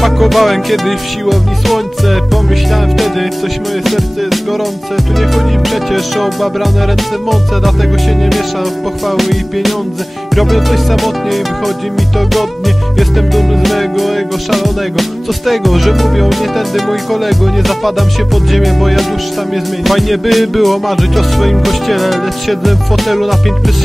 pakowałem kiedyś w siłowni słońce. Pomyślałem wtedy, coś moje serce jest gorące. Tu nie chodzi przecież o babrane ręce w mące Dlatego się nie mieszam w pochwały i pieniądze. Robię coś samotnie i wychodzi mi to godnie. Jestem dumny z mego ego szalonego Co z tego, że mówią nie tędy mój kolego Nie zapadam się pod ziemię, bo ja dusz tam je zmienię. Fajnie by było marzyć o swoim kościele Lecz siedzę w fotelu na 5 plus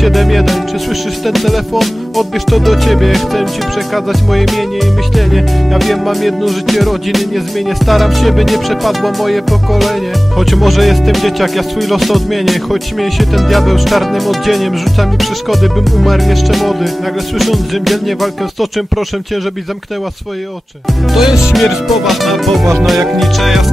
7 1 Czy słyszysz ten telefon? Odbierz to do ciebie Chcę ci przekazać moje mienie i myślenie. Ja wiem, mam jedno życie, rodziny nie zmienię. Staram się, by nie przepadło moje pokolenie. Choć może jestem dzieciak, ja swój los odmienię. Choć śmieje się ten diabeł z czarnym oddzieniem Rzuca mi przeszkody, bym umarł jeszcze młody. Nagle słysząc, dzielnie walkę stoczę Proszę cię, żebyś zamknęła swoje oczy. To śmierć poważna, poważna jak niczego Z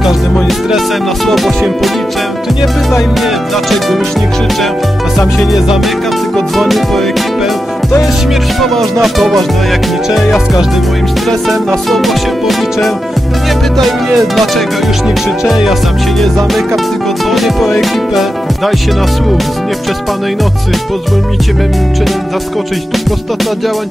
każdym moim stresem na słowo się policzę. Ty nie pytaj mnie, dlaczego już nie krzyczę sam się nie zamykam, tylko dzwonię po ekipę. To jest śmierć poważna, poważna jak niczego Z każdym moim stresem na słowo się policzę. Ty nie pytaj mnie, dlaczego już nie krzyczę. Ja sam się nie zamykam, tylko dzwonię po ekipę. Daj się na słuch z nieprzespanej nocy. Pozwól mi ciebie mym czynem zaskoczyć. Tu prostota działań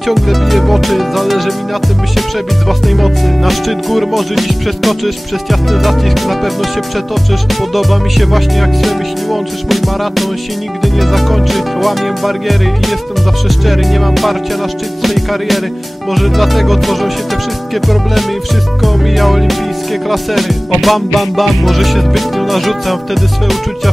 ciągle bije w oczy. Zależy mi na tym, by się przebić z własnej mocy. Na szczyt gór może dziś przeskoczysz. Przez ciasny zacisk na pewno się przetoczysz. Podoba mi się właśnie jak swe myśli łączysz Mój maraton. Się nigdy nie zakończy Łamię bariery i jestem zawsze szczery. Nie mam parcia na szczyt swej kariery. Może dlatego tworzą się te wszystkie problemy I wszystko omija olimpijskie klasery. O bam bam bam, może się zbytnio narzucam. Wtedy swe uczucia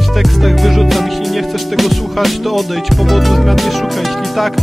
w tekstach wyrzucam. Jeśli nie chcesz tego słuchać, to odejdź. Powodu zmian nie szukaj, jeśli tak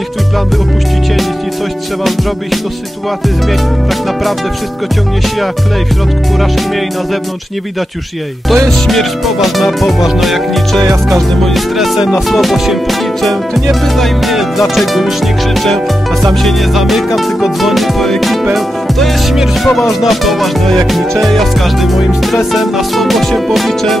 niech twój plan by opuści cień Jeśli coś trzeba zrobić, to sytuację zmień. Tak naprawdę wszystko ciągnie się jak klej W środku porażki miej, na zewnątrz nie widać już jej. To jest śmierć poważna, poważna jak niczego Z każdym moim stresem na słowo się policzę. Ty nie pytaj mnie, dlaczego już nie krzyczę. A sam się nie zamykam, tylko dzwonię po ekipę. To jest śmierć poważna, poważna jak niczego Z każdym moim stresem na słowo się policzę.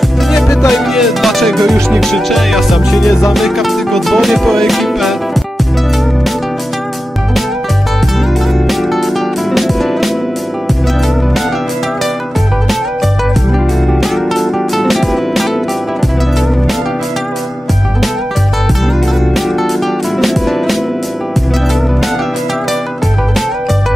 Ty nie pytaj mnie, dlaczego już nie krzyczę. Ja sam się nie zamykam, tylko dzwonię po ekipę